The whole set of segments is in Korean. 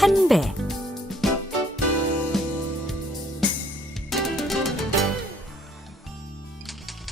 한 배.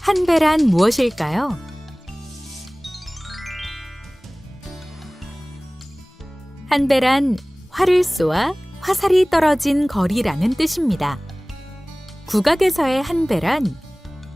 한 배란 무엇일까요? 한 배란 활을 쏘아 화살이 떨어진 거리라는 뜻입니다. 국악에서의 한 배란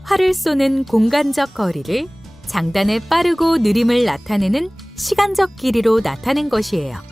활을 쏘는 공간적 거리를 장단의 빠르고 느림을 나타내는 시간적 길이로 나타낸 것이에요.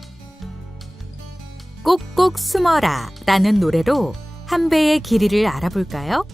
꼭꼭 숨어라 라는 노래로 한 배의 길이를 알아볼까요?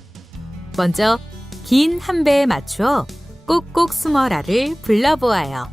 먼저 긴 한 배에 맞추어 꼭꼭 숨어라를 불러보아요.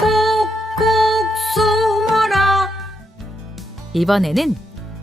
꼭꼭 숨어라 이번에는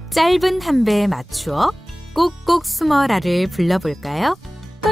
짧은 한 배에 맞추어 꼭꼭 숨어라를 불러볼까요? 꼭꼭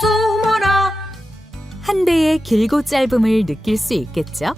숨어라 한 배의 길고 짧음을 느낄 수 있겠죠?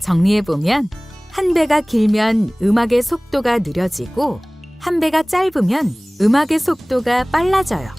정리해보면 한 배가 길면 음악의 속도가 느려지고 한 배가 짧으면 음악의 속도가 빨라져요.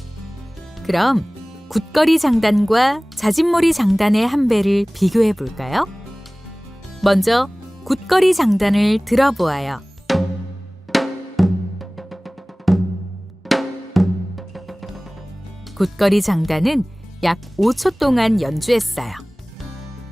그럼 굿거리 장단과 자진몰이 장단의 한 배를 비교해 볼까요? 먼저 굿거리 장단을 들어보아요. 굿거리 장단은 약 5초 동안 연주했어요.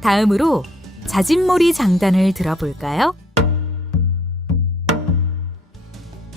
다음으로 자진몰이 장단을 들어볼까요?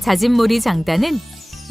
자진몰이 장단은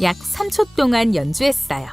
약 3초 동안 연주했어요.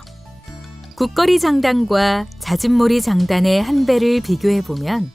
국거리 장단과 자진몰이 장단의 한 배를 비교해 보면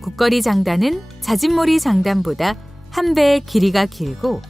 국거리 장단은 자진몰이 장단보다 한 배의 길이가 길고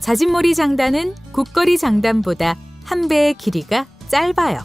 자진몰이 장단은 국거리 장단보다 한 배의 길이가 짧아요.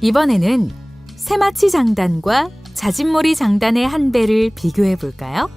이번에는 세마치 장단과 자진몰이 장단의 한 배를 비교해 볼까요?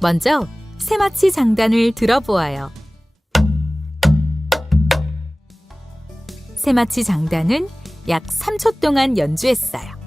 먼저 세마치 장단을 들어보아요. 세마치 장단은 약 3초 동안 연주했어요.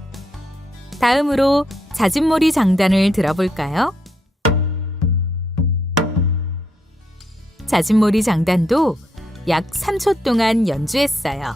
다음으로 자진몰이 장단을 들어볼까요? 자진몰이 장단도 약 3초 동안 연주했어요.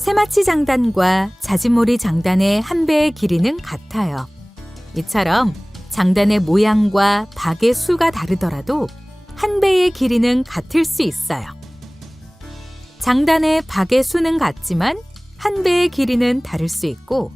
세마치 장단과 자진몰이 장단의 한 배의 길이는 같아요. 이처럼 장단의 모양과 박의 수가 다르더라도 한 배의 길이는 같을 수 있어요. 장단의 박의 수는 같지만 한 배의 길이는 다를 수 있고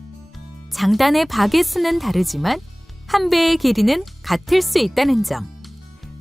장단의 박의 수는 다르지만 한 배의 길이는 같을 수 있다는 점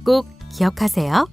꼭 기억하세요.